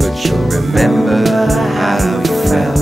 But you'll remember how you felt.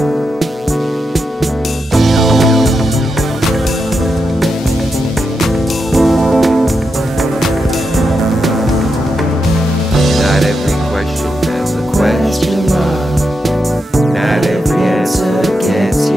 Not every question has a question mark. Not every answer gets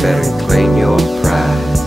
Better claim your prize.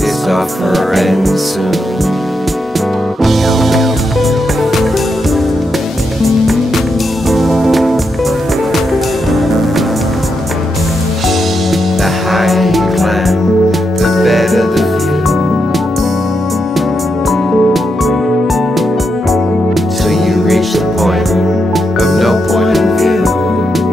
This offer ends soon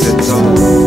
takes its own.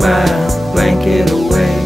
my blanket away.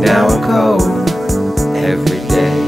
Now I'm cold every day,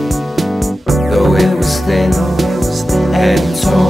though it was thin and torn.